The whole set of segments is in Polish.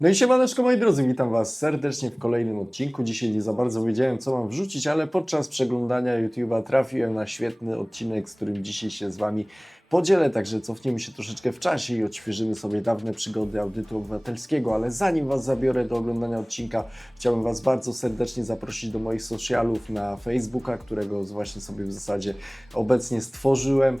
No i siemaneczko moi drodzy, witam Was serdecznie w kolejnym odcinku. Dzisiaj nie za bardzo wiedziałem co mam wrzucić, ale podczas przeglądania YouTube'a trafiłem na świetny odcinek, z którym dzisiaj się z Wami podzielę. Także cofniemy się troszeczkę w czasie i odświeżymy sobie dawne przygody audytu obywatelskiego. Ale zanim Was zabiorę do oglądania odcinka, chciałbym Was bardzo serdecznie zaprosić do moich socialów na Facebooka, którego właśnie sobie w zasadzie obecnie stworzyłem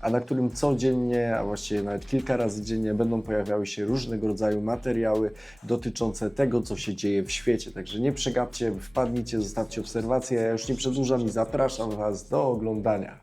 a na którym codziennie, a właściwie nawet kilka razy dziennie będą pojawiały się różnego rodzaju materiały dotyczące tego, co się dzieje w świecie. Także nie przegapcie, wpadnijcie, zostawcie obserwacje. Ja już nie przedłużam i zapraszam Was do oglądania.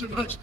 Zatrzymać.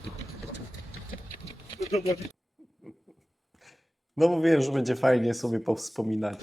No mówiłem, że będzie fajnie sobie powspominać.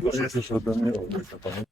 Proszę też ode mnie oddać panu.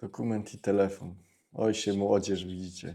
Dokument i telefon. Oj się młodzież widzicie.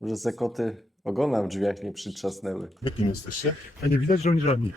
Może se koty ogona w drzwiach nie przytrzasnęły. Jakim jesteście? A nie widać żołnierzami.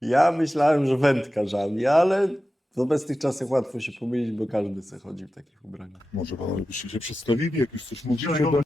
Ja myślałem, że wędka żali, ale w obecnych czasach łatwo się pomylić, bo każdy se chodzi w takich ubraniach. Może panowie byście się przedstawili, jak już coś mówicie do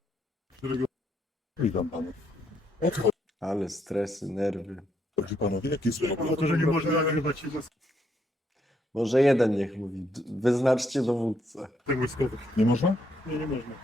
którego... Witam panów. O co Ale stresy, nerwy. chodzi panowie? Jakie jest O to, że nie można nagrywać Może jeden niech mówi. D- Wyznaczcie dowódcę. tak wojskowych. Nie można? Nie, nie można.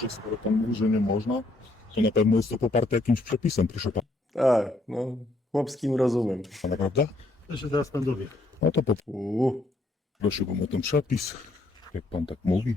Że skoro pan mówi, że nie można, to na pewno jest to poparte jakimś przepisem, proszę pana. Tak, no, chłopskim rozumem. Pana, prawda? To się zaraz pan dowie. No to Uuu, poprosiłbym o ten przepis. Jak pan tak mówi.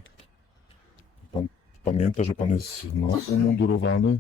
Pan pamięta, że pan jest no, umundurowany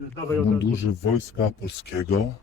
Dawaj w od razu. mundurze Wojska Polskiego.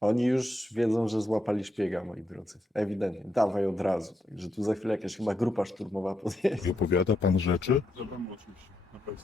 oni już wiedzą, że złapali szpiega, moi drodzy. Ewidentnie. Dawaj od razu. Także tu za chwilę jakaś chyba grupa szturmowa podjedzie. I opowiada pan rzeczy. Zabawmy oczywiście. Na pewno.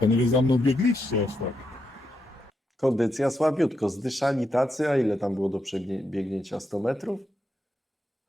Panowie za mną biegliście aż tak. Kondycja słabiutko. Zdyszani tacy, a ile tam było do przebiegnięcia? 100 metrów?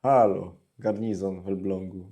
Halo, garnizon w Elblągu.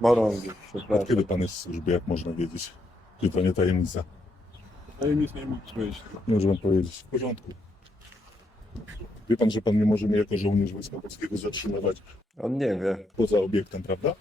Morągi, Od przepraszam. kiedy pan jest w służbie, jak można wiedzieć? Czy to nie tajemnica? Tajemnic nie mógł powiedzieć. Nie może pan powiedzieć. W porządku. Wie pan, że pan nie może mnie jako żołnierz Wojska Polskiego zatrzymywać On nie wie. poza obiektem, prawda?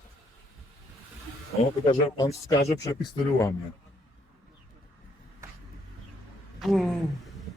No, chyba, że pan wskaże przepis, który łamie.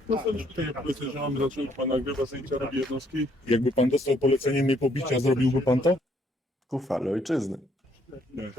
No to już tutaj powiedzmy, że mamy zacząć pan nagrywa zdjęcia robi jednostki. Jakby pan dostał polecenie mnie pobicia, zrobiłby pan to? Ku chwale ojczyzny. Nie.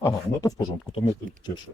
Aha, no to w porządku, to mnie to cieszy.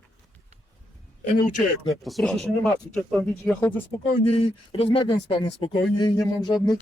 Ja nie ucieknę. Proszę słabo. się nie martwić. Jak pan widzi, ja chodzę spokojnie i rozmawiam z panem spokojnie i nie mam żadnych,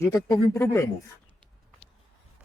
że tak powiem, problemów.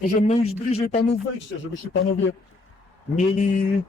Możemy iść bliżej panów wejścia, żebyście panowie mieli.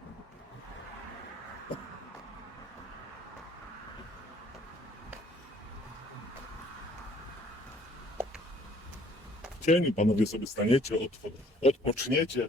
Cieniu panowie sobie staniecie, odpo- odpoczniecie.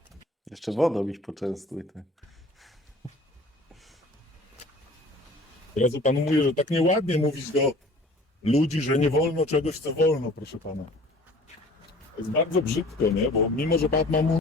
Jeszcze wodą ich poczęstuj. Ty. Od razu panu mówię, że tak nieładnie mówić do ludzi, że nie wolno czegoś, co wolno, proszę pana. To jest bardzo brzydko, nie? Bo mimo, że pan ma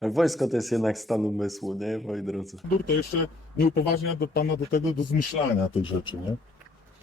Ale wojsko to jest jednak stan umysłu, nie, moi drodzy? mundur, to jeszcze nie upoważnia do pana do tego, do zmyślania tych rzeczy, nie?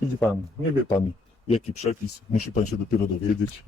Widzi pan, nie wie pan, jaki przepis, musi pan się dopiero dowiedzieć.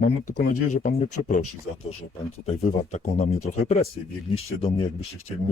Mam tylko nadzieję, że pan mnie przeprosi za to, że pan tutaj wywarł taką na mnie trochę presję. Biegliście do mnie, jakbyście chcieli,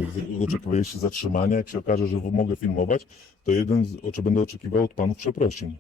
oczekiwaliście zatrzymania. Jak się okaże, że mogę filmować, to jeden z oczy będę oczekiwał od panów przeprosin.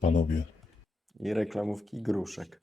Panowie. I reklamówki gruszek.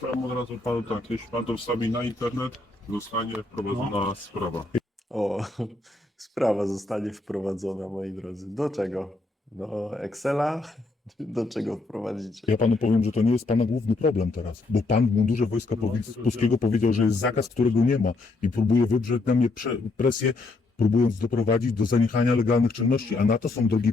Powiem od razu panu tak, jeśli pan to wstawi na internet, zostanie wprowadzona sprawa. O, sprawa zostanie wprowadzona, moi drodzy. Do czego? Do Excela? Do czego wprowadzicie? Ja panu powiem, że to nie jest pana główny problem teraz, bo pan w mundurze Wojska Powi- Polskiego powiedział, że jest zakaz, którego nie ma i próbuje wywrzeć na mnie prze- presję, próbując doprowadzić do zaniechania legalnych czynności, a na to są, drogi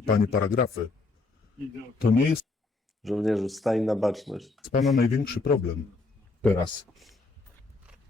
panie, paragrafy. To nie jest Żołnierzu, stań na baczność. pana największy problem teraz.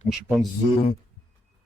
Musi pan z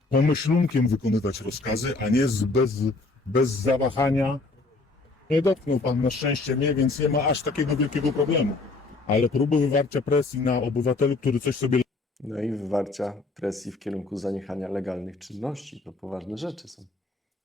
pomyślunkiem wykonywać rozkazy, a nie z bez, bez zawahania. Nie dotknął pan na szczęście mnie, więc nie ma aż takiego wielkiego problemu. Ale próby wywarcia presji na obywatelu, który coś sobie No i wywarcia presji w kierunku zaniechania legalnych czynności. To poważne rzeczy są.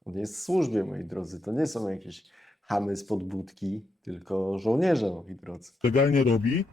On jest w służbie, moi drodzy. To nie są jakieś chamy z budki, tylko żołnierze, moi drodzy. legalnie robi,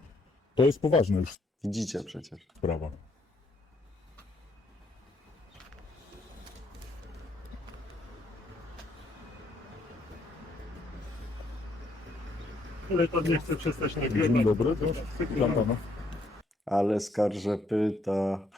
to jest poważna już Widzicie przecież. sprawa. Ale pan nie chce przestać Dzień nagrywać. dobry, to witam pana. Ale skarże pyta.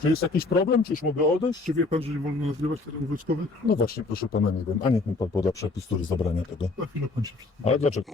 Czy jest jakiś problem? Czy już mogę odejść? Czy wie pan, że nie wolno nagrywać terenów wojskowych? No właśnie, proszę pana, nie wiem. A niech mi pan poda przepis, który zabrania tego. Na chwilę pan się wszystko. Ale dlaczego?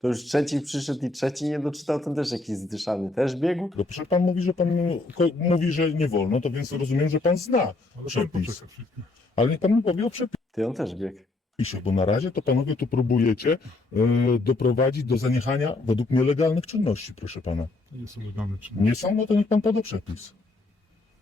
To już trzeci przyszedł i trzeci nie doczytał, ten też jakiś zdyszany. Też biegł? No proszę pan mówi, że pan ko- mówi, że nie wolno, to więc rozumiem, że pan zna Ale pan przepis. poczeka chwilkę. Ale niech pan mi powie o Ty, on też biegł. Przepisie, bo na razie to panowie tu próbujecie e, doprowadzić do zaniechania według mnie legalnych czynności, proszę pana. To nie są legalne czyny. Nie są, no to niech pan poda przepis.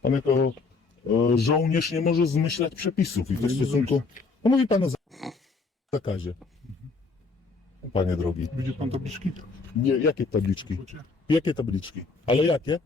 Pan jako e, żołnierz nie może zmyślać przepisów i to w nie stosunku... No mówi pan o za- zakazie. Panie drogi. Widzi pan tabliczki? Nie, jakie tabliczki? Jakie tabliczki? Ale jakie?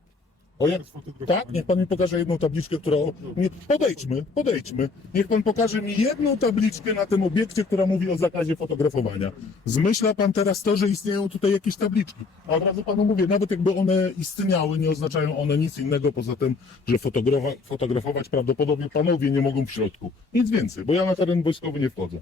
O jak? Tak, niech pan mi pokaże jedną tabliczkę, która. Nie, podejdźmy, podejdźmy. Niech pan pokaże mi jedną tabliczkę na tym obiekcie, która mówi o zakazie fotografowania. Zmyśla pan teraz to, że istnieją tutaj jakieś tabliczki. A od razu panu mówię, nawet jakby one istniały, nie oznaczają one nic innego poza tym, że fotografa- fotografować prawdopodobnie panowie nie mogą w środku. Nic więcej, bo ja na teren wojskowy nie wchodzę.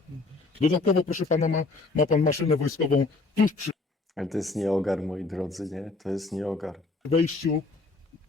Dodatkowo, proszę pana, ma, ma pan maszynę wojskową tuż przy Ale to jest nieogar, moi drodzy, nie? To jest nieogar. wejściu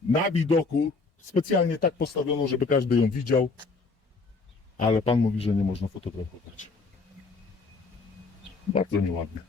na widoku, specjalnie tak postawiono, żeby każdy ją widział, ale pan mówi, że nie można fotografować. Bardzo nieładnie.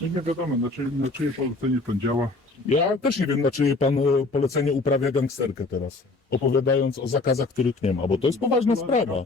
No nie wiadomo, na czyje, na czyje polecenie pan działa. Ja też nie wiem, na czyje pan e, polecenie uprawia gangsterkę teraz, opowiadając o zakazach, których nie ma, bo to jest poważna sprawa.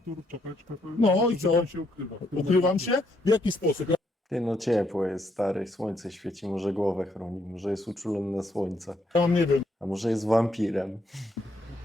No i co? pan się ukrywa. Ukrywam się? W jaki sposób? Ty, no ciepło jest, stary, słońce świeci, może głowę chroni, może jest uczulony na słońce, Ja mam nie wiem. a może jest wampirem.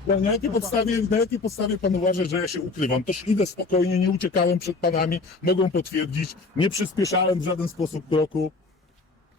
Na na jakiej, podstawie, na jakiej podstawie pan uważa, że ja się ukrywam? Toż idę spokojnie, nie uciekałem przed panami, mogą potwierdzić, nie przyspieszałem w żaden sposób kroku.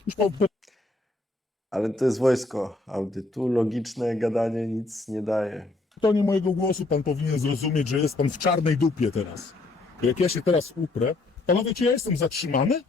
Już po, po, Ale to jest wojsko, audytu, logiczne gadanie nic nie daje. tonie mojego głosu pan powinien zrozumieć, że jest pan w czarnej dupie teraz. Jak ja się teraz uprę, panowie, czy ja jestem zatrzymany?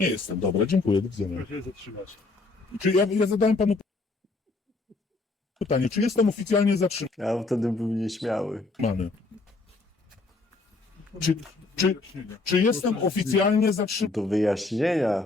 Nie jestem, dobra, dziękuję, do widzenia. Proszę się zatrzymać. Czy ja, ja zadałem panu pytanie, czy jestem oficjalnie Ja wtedy był nieśmiały. zatrzymany? Czy, czy, Wyjaśnienia. czy jestem oficjalnie zatrzymany? Do wyjaśnienia.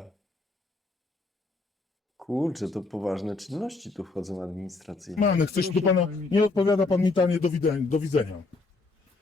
Kurczę, to poważne czynności tu wchodzą administracyjne. Mamy, chcesz do pana, nie odpowiada pan mi tanie do, widzenia, do widzenia.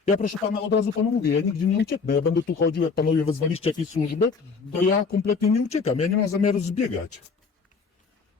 Ja proszę pana, od razu panu mówię, ja nigdzie nie ucieknę, ja będę tu chodził, jak panowie wezwaliście jakieś służby, to ja kompletnie nie uciekam, ja nie mam zamiaru zbiegać.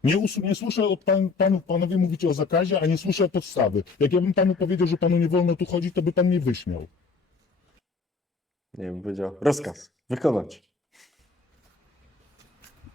Nie, us- nie słyszę od pan, panów, panowie mówicie o zakazie, a nie słyszę podstawy. Jak ja bym panu powiedział, że panu nie wolno tu chodzić, to by pan mnie wyśmiał. Nie wiem, powiedział, rozkaz, wykonać.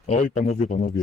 Oj, panowie, panowie,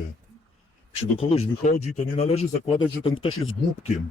jak się do kogoś wychodzi, to nie należy zakładać, że ten ktoś jest głupkiem.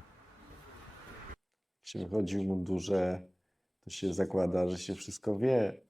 Jak się wychodzi w mundurze, to się zakłada, że się wszystko wie.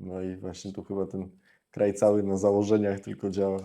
No i właśnie tu chyba ten kraj cały na założeniach tylko działa.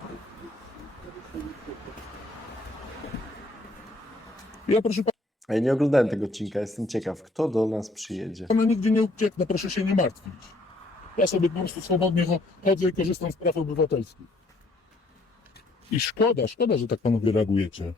Ja proszę A ja nie oglądałem tego odcinka, jestem ciekaw, kto do nas przyjedzie. Pana nigdzie nie ucieknę, proszę się nie martwić. Ja sobie po prostu swobodnie cho- chodzę i korzystam z praw obywatelskich. I szkoda, szkoda, że tak panowie reagujecie.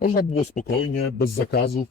Można było spokojnie, bez zakazów,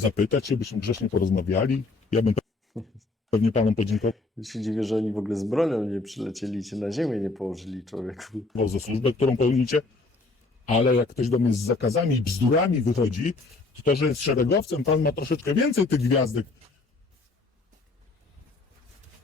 zapytać się, byśmy grzecznie porozmawiali. Ja bym pe- pewnie panom podziękował Ja się dziwię, że oni w ogóle z bronią nie przylecieli i cię na ziemię nie położyli, człowieku. za służbę, którą pełnicie. Ale jak ktoś do mnie z zakazami i bzdurami wychodzi, to to, że jest szeregowcem, pan ma troszeczkę więcej tych gwiazdek.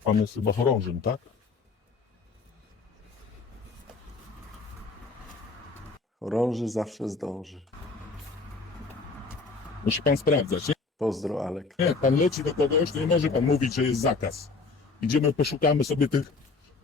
Pan jest chyba chorążym, tak? Chorąży zawsze zdąży. Musi pan sprawdzać. Nie? Pozdro, Alek. Nie, jak pan leci do kogoś, to nie może pan mówić, że jest zakaz. Idziemy, poszukamy sobie tych,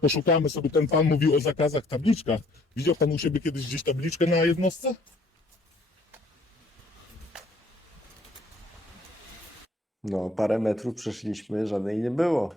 poszukamy sobie, ten pan mówił o zakazach, tabliczkach. Widział pan u siebie kiedyś gdzieś tabliczkę na jednostce? No, parę metrów przeszliśmy, żadnej nie było.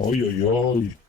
Oj, oj, oj.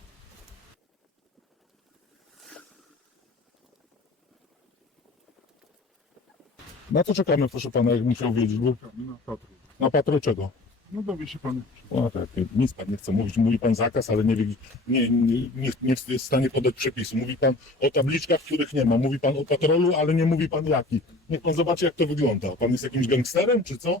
Na co czekamy, proszę pana, jak musiał wiedzieć? Bo Na patrol. na patrol czego? No dowie się pan. O, tak, nic pan nie chce mówić. Mówi pan zakaz, ale nie, wie, nie, nie, nie, nie jest w stanie podać przepisu. Mówi pan o tabliczkach, których nie ma. Mówi pan o patrolu, ale nie mówi pan jaki. Niech pan zobaczy, jak to wygląda. Pan jest jakimś gangsterem, czy co?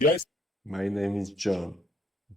Ja My name is John.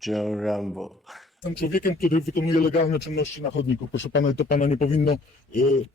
John Rambo. jestem człowiekiem, który wykonuje legalne czynności na chodniku. Proszę pana, to pana nie powinno. y,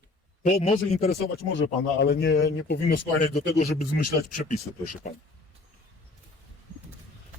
To może interesować może pana, ale nie, nie powinno skłaniać do tego, żeby zmyślać przepisy, proszę pana.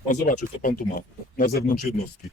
Pan zobaczy, co pan tu ma na zewnątrz jednostki.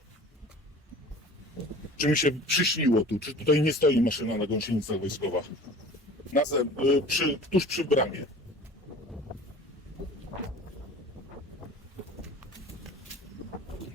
Czy mi się przyśniło tu? Czy tutaj nie stoi maszyna na gąsienicach wojskowa? Na ze, y, przy, tuż przy bramie.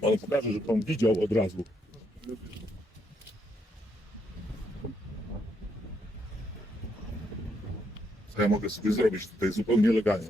Pan pokaże, że pan widział od razu. Co ja mogę sobie zrobić tutaj zupełnie legalnie?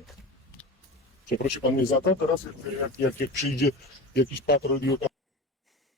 Przeprosi pan mnie za to teraz, jak, jak, jak, jak przyjdzie jakiś patrol i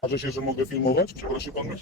okaże się, że mogę filmować? Przeprosi pan mnie?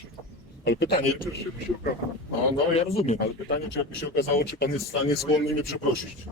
Ale pytanie, czy się się okaże? no, no ja rozumiem, ale pytanie, czy jakby się okazało, czy pan jest w stanie skłonny mnie przeprosić?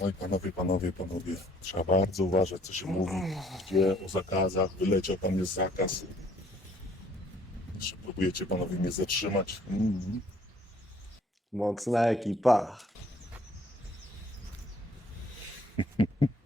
Oj, panowie, panowie, panowie, trzeba bardzo uważać, co się mówi, gdzie o zakazach, wyleciał tam jest zakaz. Jeszcze próbujecie panowie mnie zatrzymać. Mhm. Mocna ekipa.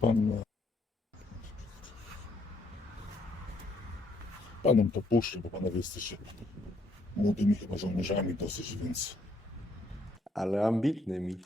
Pan... e, Panom to puszczę, bo panowie jesteście młodymi chyba żołnierzami dosyć, więc Ale ambitnymi.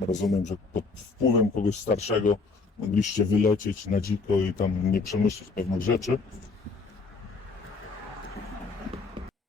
rozumiem, że pod wpływem kogoś starszego mogliście wylecieć na dziko i tam nie przemyśleć pewnych rzeczy.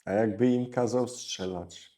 A jakby im kazał strzelać?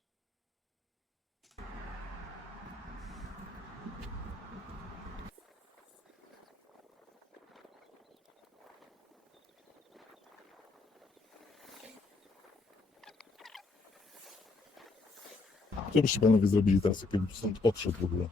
Co byście panowie zrobili teraz, jakbym stąd odszedł w ogóle?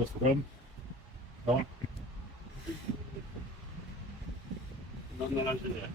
No słucham? No. No na razie nie.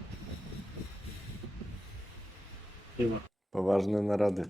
Nie ma. Poważne narady.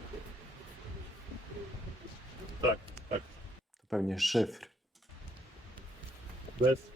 Tak, tak. To pewnie szyfr. Bez.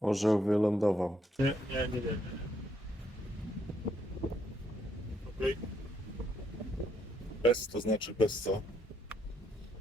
Orzeł wylądował. Nie, nie, nie, nie. nie. Bez to znaczy bez co?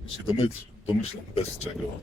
Się domyśl, domyślam bez czego.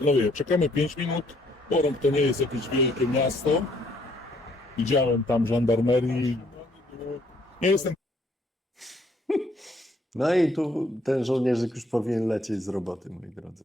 No wie, czekamy 5 minut. Porąb to nie jest jakieś wielkie miasto. Widziałem tam żandarmerii. Nie jestem No i tu ten żołnierzyk już powinien lecieć z roboty, moi drodzy.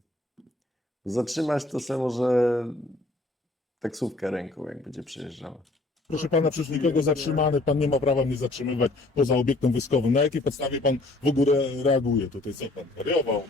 Zatrzymać to se może taksówkę ręką, jak będzie przejeżdżała. Proszę pana, przecież nikogo zatrzymany, pan nie ma prawa mnie zatrzymywać poza obiektem wojskowym. Na jakiej podstawie pan w ogóle reaguje tutaj? Co pan wariował?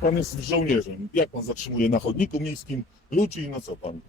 Pan jest żołnierzem. Jak pan zatrzymuje na chodniku miejskim ludzi? No co pan?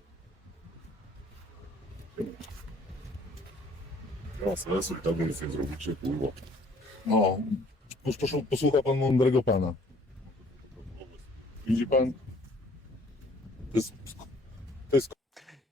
Ja sensu i tak nic nie zrobicie, kurwa. No, pos- pos- posłucha pan mądrego pana. Widzi pan? To jest, to jest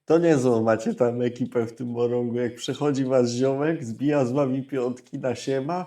To macie tam ekipę w tym morągu. Jak przechodzi was ziomek, zbija z wami piątki na siema,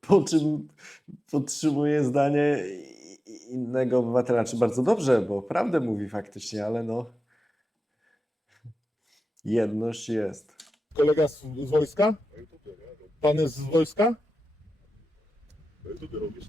po czym podtrzymuje zdanie innego obywatela. Czy bardzo dobrze, bo prawdę mówi faktycznie, ale no. Jedność jest. kolega z, z wojska? Pan jest z wojska? Co ty robisz?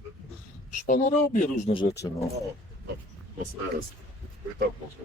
Już pana robi różne rzeczy, no. O, bez S. I tak można.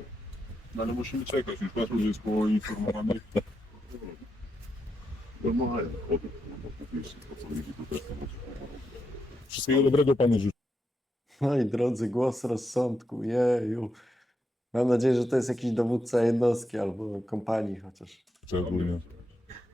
No ale musimy czekać, już patrol jest poinformowany. Normalnie. O tym, wiesz, o co chodzi tutaj. Wszystkiego dobrego panu życzę. No i drodzy, głos rozsądku. Jeju. Mam nadzieję, że to jest jakiś dowódca jednostki albo kompanii chociaż. ogólnie.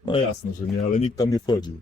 No jasne, że nie, ale nikt tam nie wchodził.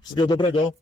Wszystkiego dobrego.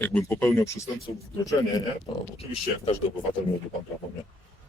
Jakbym popełniał przestępstwo wkroczenie, nie? to oczywiście jak każdy obywatel miałby pan prawo mnie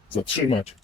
zatrzymać.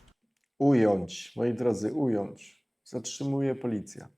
Ująć, moi drodzy, ująć. Zatrzymuje policja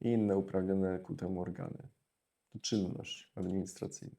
i inne uprawnione ku temu organy. To czynność administracyjna.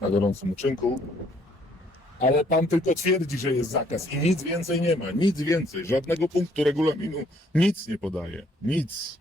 na gorącym uczynku. Ale pan tylko twierdzi, że jest zakaz i nic więcej nie ma, nic więcej, żadnego punktu regulaminu, nic nie podaje, nic.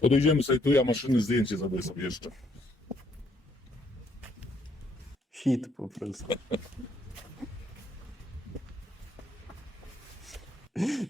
Podejdziemy sobie tu, ja maszyny zdjęcie zrobię sobie jeszcze. Hit po prostu.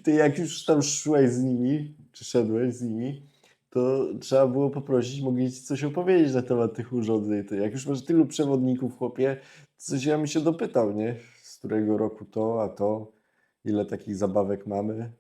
Ty jak już tam szłeś z nimi, czy szedłeś z nimi, to trzeba było poprosić, mogli ci coś opowiedzieć na temat tych urządzeń. Ty, jak już masz tylu przewodników, chłopie, to coś ja bym się dopytał, nie? Z którego roku to, a to, ile takich zabawek mamy.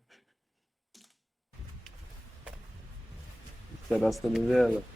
Teraz to niewiele.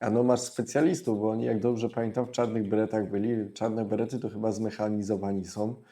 A no masz specjalistów, bo oni, jak dobrze pamiętam, w czarnych beretach byli. Czarne berety to chyba zmechanizowani są,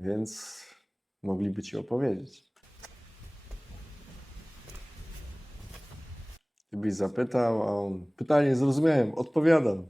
więc mogliby ci opowiedzieć. Gdybyś zapytał, a on pytanie zrozumiałem, odpowiadam.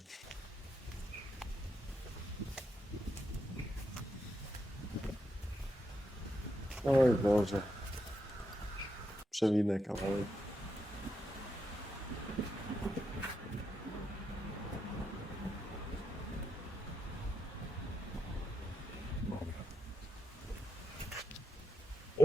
Oj Boże. Przewinę kawałek.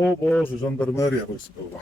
O Boże, żandarmeria wojskowa.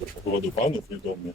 To chyba do panów, nie do mnie.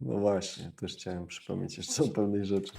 No właśnie, też chciałem przypomnieć jeszcze o pewnej rzeczy.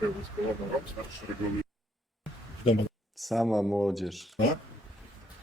Wojskową, rok szeregowy. Dama. Sama młodzież. A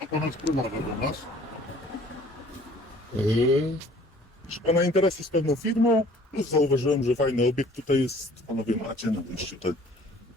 pana sprowadza do nas? Yy, pana interesy z pewną firmą, plus zauważyłem, że fajny obiekt tutaj jest, panowie macie, to jeszcze tutaj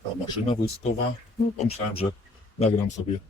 ta maszyna wojskowa. No, pomyślałem, że nagram sobie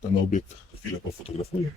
ten obiekt, chwilę pofotografuję.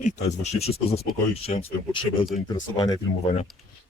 I to jest właściwie wszystko zaspokoić. Chciałem swoją potrzebę zainteresowania, filmowania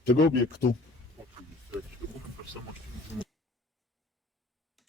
tego obiektu. Oczywiście, jakiś dokument tożsamości musimy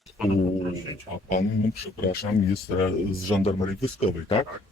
z pana poprosić. A pan, przepraszam, jest z żandarmerii wojskowej, tak?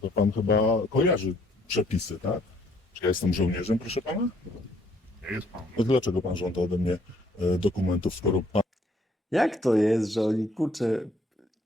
To pan chyba kojarzy przepisy, tak? Czy ja jestem żołnierzem, proszę pana? Nie jest pan. No dlaczego pan żąda ode mnie e, dokumentów, skoro pan Jak to jest, że oni kurczę,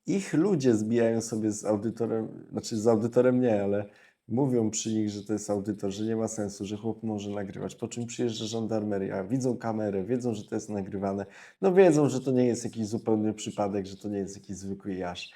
ich ludzie zbijają sobie z audytorem, znaczy z audytorem nie, ale mówią przy nich, że to jest audytor, że nie ma sensu, że chłop może nagrywać, po czym przyjeżdża żandarmeria, widzą kamerę, wiedzą, że to jest nagrywane, no wiedzą, że to nie jest jakiś zupełny przypadek, że to nie jest jakiś zwykły jaś.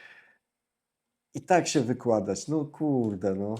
I tak się wykładać, no kurde, no.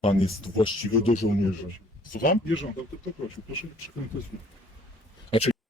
pan jest właściwy do żołnierza? Słucham? Nie żądam, to prosił, proszę nie przekręcać.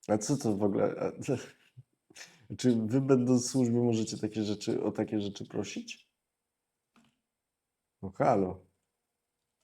A co to w ogóle? Czy wy będąc w służbie możecie takie rzeczy, o takie rzeczy prosić? No halo.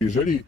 Jeżeli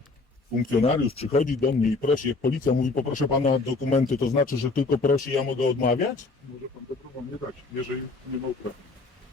funkcjonariusz przychodzi do mnie i prosi, jak policja mówi, poproszę pana dokumenty, to znaczy, że tylko prosi, ja mogę odmawiać? Może pan dobrowolnie dać, jeżeli nie ma uprawnień.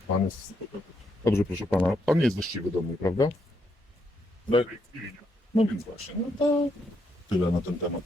Pan jest... Dobrze, proszę pana, pan nie jest właściwy do mnie, prawda? No, nie. no więc właśnie, no to tyle na ten temat,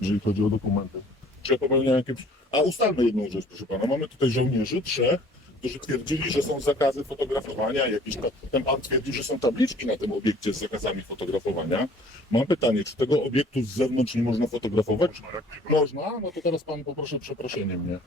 jeżeli chodzi o dokumenty. Czy ja popełniałem jakieś... A ustalmy jedną rzecz, proszę pana. Mamy tutaj żołnierzy, trzech, którzy twierdzili, że są zakazy fotografowania. Jakiś ten pan twierdził, że są tabliczki na tym obiekcie z zakazami fotografowania. Mam pytanie, czy tego obiektu z zewnątrz nie można fotografować? Można? No to teraz pan poproszę przeproszenie mnie.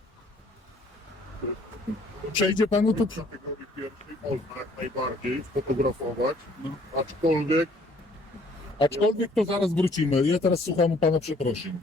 Przejdzie panu tu... W kategorii pierwszej można jak najbardziej fotografować, no, aczkolwiek Aczkolwiek to zaraz wrócimy. Ja teraz słucham pana przeprosin.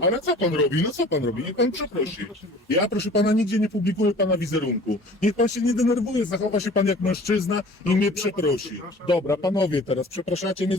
Ale co pan robi? No co pan robi? Niech pan przeprosi. Ja, proszę pana, nigdzie nie publikuję pana wizerunku. Niech pan się nie denerwuje, zachowa się pan jak mężczyzna i mnie przeprosi. Dobra, panowie, teraz przepraszacie mnie.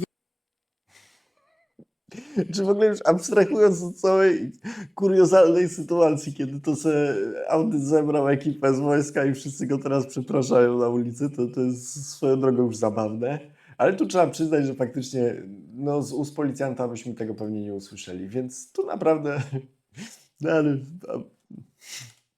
Czy w ogóle już abstrahując od całej kuriozalnej sytuacji, kiedy to se audyt zebrał ekipę z wojska i wszyscy go teraz przepraszają na ulicy, to to jest swoją drogą już zabawne. Ale tu trzeba przyznać, że faktycznie no, z ust policjanta byśmy tego pewnie nie usłyszeli, więc tu naprawdę... No ale a-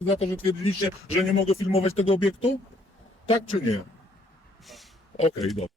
Za to, że twierdziliście, że nie mogę filmować tego obiektu? Tak czy nie? Okej, dobra.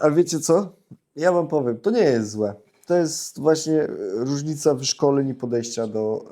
Ale wiecie co? Ja wam powiem, to nie jest złe. To jest właśnie e, różnica wyszkoleń i podejścia do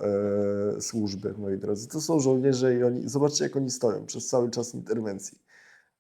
e, służby, moi drodzy. To są żołnierze i oni, zobaczcie jak oni stoją przez cały czas interwencji.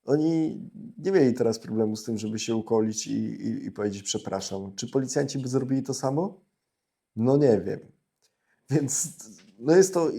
Oni nie mieli teraz problemu z tym, żeby się ukolić i, i, i powiedzieć przepraszam. Czy policjanci by zrobili to samo? No nie wiem. Więc no jest to,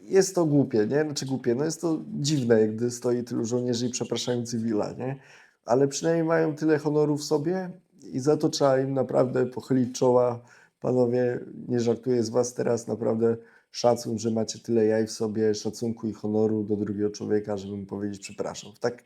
jest to głupie, nie? Znaczy głupie, no jest to dziwne, gdy stoi tylu żołnierzy i przepraszają cywila, nie? ale przynajmniej mają tyle honoru w sobie i za to trzeba im naprawdę pochylić czoła. Panowie, nie żartuję z was teraz, naprawdę szacun, że macie tyle jaj w sobie, szacunku i honoru do drugiego człowieka, żeby mu powiedzieć przepraszam. W tak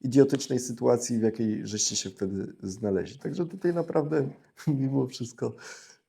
idiotycznej sytuacji, w jakiej żeście się wtedy znaleźli. Także tutaj naprawdę mimo wszystko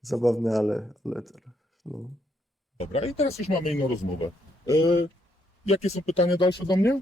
zabawne, ale, ale teraz, no. Dobra, i teraz już mamy inną rozmowę. E, jakie są pytania dalsze do mnie?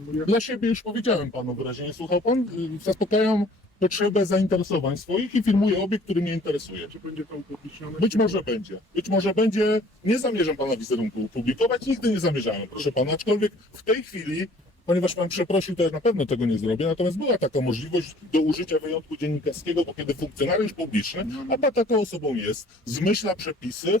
Dla siebie już powiedziałem panu wyraźnie, nie słuchał pan? Y, Zaspokajam potrzebę zainteresowań swoich i filmuję obiekt, który mnie interesuje. Czy będzie to upublicznione? Być może będzie. Być może będzie. Nie zamierzam pana wizerunku publikować, nigdy nie zamierzałem, proszę pana. Aczkolwiek w tej chwili, ponieważ pan przeprosił, to ja na pewno tego nie zrobię. Natomiast była taka możliwość do użycia wyjątku dziennikarskiego, bo kiedy funkcjonariusz publiczny, a pan taką osobą jest, zmyśla przepisy,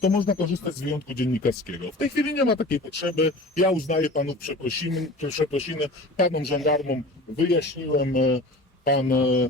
to można korzystać z wyjątku dziennikarskiego. W tej chwili nie ma takiej potrzeby. Ja uznaję panów przeprosiny, przeprosiny panom żandarmom wyjaśniłem, e, pan, e,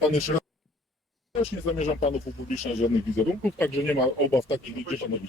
pan jeszcze raz też nie zamierzam panów upubliczniać żadnych wizerunków, także nie ma obaw takich, nigdzie panowie.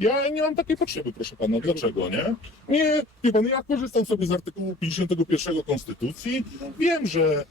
Ja nie mam takiej potrzeby, proszę pana. Dlaczego, nie? Nie, wie pan, ja korzystam sobie z artykułu 51 Konstytucji. Wiem, że e,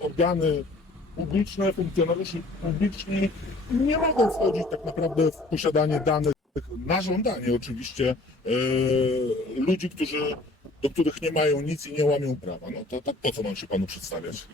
organy publiczne, funkcjonariusze publiczni nie mogą wchodzić tak naprawdę w posiadanie danych na żądanie oczywiście e, ludzi, którzy, do których nie mają nic i nie łamią prawa. No to, to po co mam się panu przedstawiać?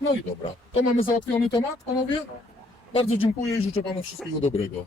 No i dobra. To mamy załatwiony temat, panowie? Bardzo dziękuję i życzę panu wszystkiego dobrego.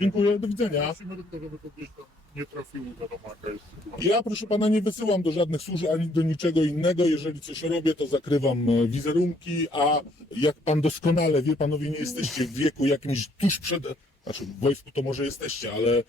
Dziękuję, do widzenia. Prosimy tylko, żeby to gdzieś tam nie trafiło, wiadomo jaka jest sytuacja. Ja, proszę pana, nie wysyłam do żadnych służb ani do niczego innego. Jeżeli coś robię, to zakrywam e, wizerunki, a jak pan doskonale wie, panowie nie jesteście w wieku jakimś tuż przed. Znaczy, w wojsku to może jesteście, ale e,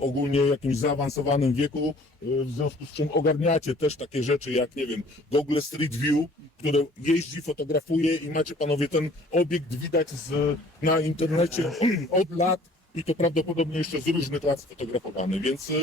ogólnie jakimś zaawansowanym wieku, e, w związku z czym ogarniacie też takie rzeczy jak, nie wiem, Google Street View, które jeździ, fotografuje i macie panowie ten obiekt widać z, na internecie od lat i to prawdopodobnie jeszcze z różnych lat sfotografowany, więc e,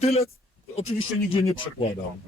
tyle oczywiście nigdzie nie przekładam.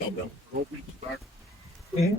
Dobra, robić, tak? Mhm.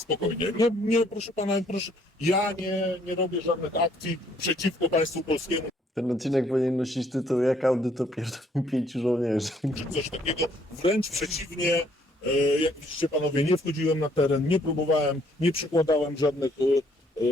Spokojnie. Nie, nie proszę pana, proszę, ja nie, nie robię żadnych akcji przeciwko państwu polskiemu Ten odcinek powinien nosić tytuł Jak audyt opierdolił pięciu żołnierzy. czy coś takiego. Wręcz przeciwnie, e, jak widzicie panowie, nie wchodziłem na teren, nie próbowałem, nie przykładałem żadnych e,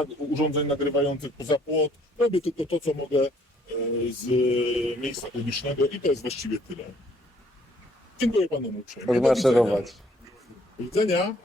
e, urządzeń nagrywających poza płot. Robię tylko to, co mogę z miejsca publicznego i to jest właściwie tyle. Dziękuję panu uprzejmie. Do Odmaszerować. Do widzenia.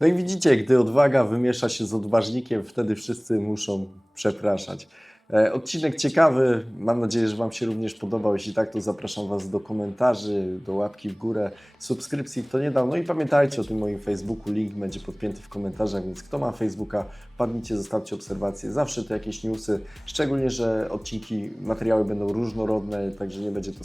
No i widzicie, gdy odwaga wymiesza się z odważnikiem, wtedy wszyscy muszą przepraszać. E, Odcinek ciekawy, mam nadzieję, że Wam się również podobał. Jeśli tak, to zapraszam Was do komentarzy, do łapki w górę, subskrypcji, kto nie dał. No i pamiętajcie o tym moim Facebooku, link będzie podpięty w komentarzach, więc kto ma Facebooka, padnijcie, zostawcie obserwacje. Zawsze to jakieś newsy, szczególnie, że odcinki, materiały będą różnorodne, także nie będzie to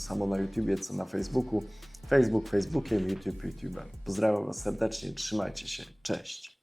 samo na YouTubie, co na Facebooku. Facebook Facebookiem, YouTube YouTube'em. Pozdrawiam Was serdecznie, trzymajcie się, cześć.